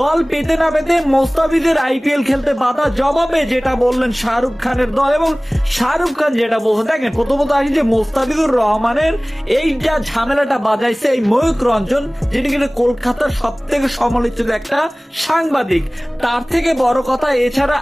দল পেতে না পেতে মোস্তাফিজের আইপিএল খেলতে বাধা জবাবে, যেটা বললেন শাহরুখ খানের দল। এবং শাহরুখ খান যেটা বলছেন দেখেন, প্রথমত আসি যে মোস্তাফিজুর রহমানের এই যা ঝামেলাটা বাজাইছে এই ময়ূক রঞ্জন যেটি কিন্তু কলকাতার সব থেকে সমালোচিত একটা সাংবাদিক। তার থেকে বড় কথা, এছাড়া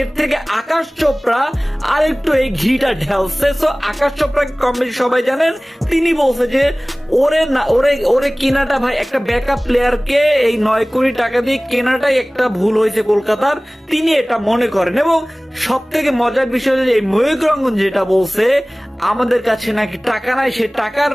এর থেকে আকাশ চোপড়া আর একটু এই ঘিটা ঢেলছে। সো আকাশ চোপড়া কম সবাই জানেন। তিনি বলছে যে, ওরে না, ওরে ওরে কেনাটা ভাই, একটা ব্যাকআপ প্লেয়ারকে এই নয় কোটি টাকা দিয়ে কেনাটাই একটা ভুল হয়েছে কলকাতার। তিনি এটা মনে করেন এবং সব থেকে মজার বিষয় হচ্ছে এই ময়ূক রঙ্গন যেটা বলছে আমাদের কাছে নাকি টাকা নাই, সে টাকার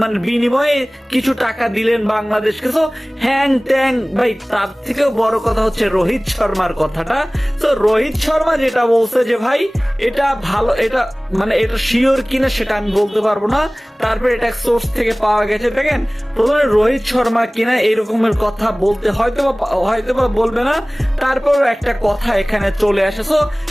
মানে বিনিময়ে কিছু টাকা দিলেন বাংলাদেশকে। তো হ্যাং ট্যাং ভাই, তার থেকেও বড় কথা হচ্ছে রোহিত শর্মার কথাটা। তো রোহিত শর্মা যেটা বলছে যে, ভাই, এটা ভালো, এটা মানে এটা শিওর কিনা সেটা আমি বলতে পারব না। তারপরে এটা সোর্স থেকে পাওয়া গেছে। দেখেন, প্রথমে রোহিত শর্মা কিনা এরকমের কথা বলতে হয়তো বা হয়তো বা বলবে না। তারপর একটা কথা এখানে চলে আসে। তো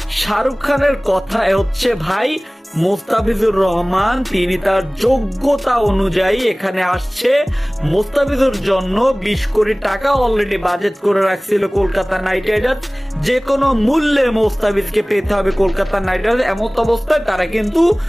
শাহরুখ খানের কথা হচ্ছে, ভাই মোস্তাফিজুর রহমান, তিনি তার যোগ্যতা অনুযায়ী এখানে আসছে। মোস্তাফিজুর জন্য বিশ কোটি টাকা অলরেডি বাজেট করে রাখছিল কলকাতা নাইট রাইডার্স। যে কোনো মূল্যে মোস্তাফিজকে পেতে হবে কলকাতা নাইট রাইডার্স। এমন অবস্থায় তারা কিন্তু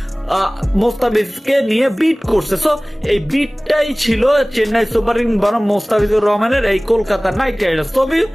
মোস্তাফিজকে নিয়ে বিট করছে। সো এই বিটটাই ছিল চেন্নাই সুপার কিং বনাম মোস্তাফিজুর রহমানের এই কলকাতা নাইট রাইডার্স। তবে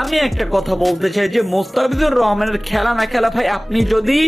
আমি একটা কথা বলতে চাই যে, মোস্তাফিজুর রহমানের খেলা না খেলা ভাই, আপনি যদি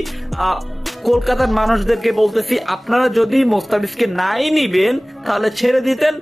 কলকাতার মানুষদেরকে বলতেছি, আপনারা যদি মোস্তাফিজকে নাই নিবেন, তাহলে ছেড়ে দিতেন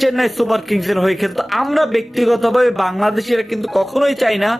চেন্নাই সুপার কিংস এর হয়ে খেলতো। আমরা ব্যক্তিগতভাবে বাংলাদেশিরা কিন্তু কখনোই চাই না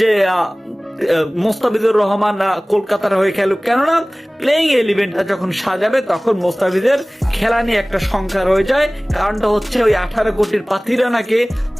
যে মোস্তাফিজুর রহমান কলকাতার হয়ে খেলুক। কেননা প্লেইং এলিভেন্টটা যখন সাজাবে, তখন মোস্তাফিজের খেলা নিয়ে একটা সংখ্যা রয়ে যায়। কারণটা হচ্ছে ওই আঠারো কোটির পাথিরানাকে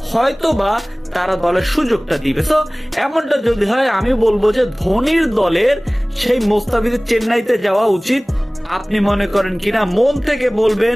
হয়তো বা তারা দলের সুযোগটা দিবে। তো এমনটা যদি হয়, আমি বলব যে ধোনির দলের সেই মোস্তাফিজের চেন্নাইতে যাওয়া উচিত। আপনি মনে করেন কিনা মন থেকে বলবেন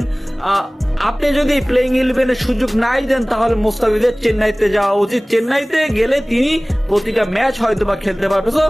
আপনি যদি প্লেইং ইলেভেনের সুযোগ নাই দেন তাহলে মোস্তাফিজের চেন্নাইতে যাওয়া উচিত। চেন্নাইতে গেলে তিনি প্রতিটা ম্যাচ হয়তো বা খেলতে পারবে। তো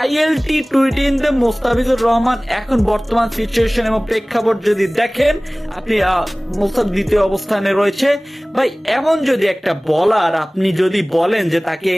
আইএলটি টুইটিনতে মোস্তাফিজুর রহমান এখন বর্তমান সিচুয়েশন এবং প্রেক্ষাপট যদি দেখেন আপনি আহ, মোস্তাফিজ দ্বিতীয় অবস্থানে রয়েছে। ভাই এমন যদি একটা বলার আপনি যদি বলেন যে তাকে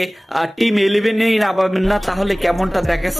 টিম ইলেভেনেই নামাবেন না তাহলে কেমনটা দেখেছ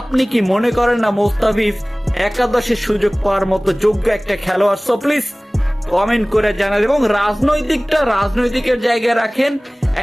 আপনি কি মনে করেন না মোস্তাফিজ একাদশের সুযোগ পাওয়ার মতো যোগ্য একটা খেলোয়াড়। সো প্লিজ কমেন্ট করে জানান এবং রাজনৈতিকটা রাজনৈতিকের জায়গায় রাখেন,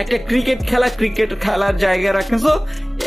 একটা ক্রিকেট খেলা ক্রিকেট খেলার জায়গায় রাখেন। সো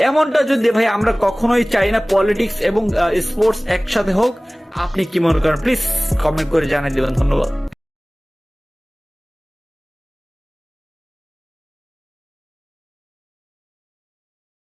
এমনটা যদি ভাই আমরা কখনোই চাই না পলিটিক্স এবং স্পোর্টস একসাথে হোক, আপনি কি মনে করেন? প্লিজ কমেন্ট করে জানিয়ে দেবেন, ধন্যবাদ।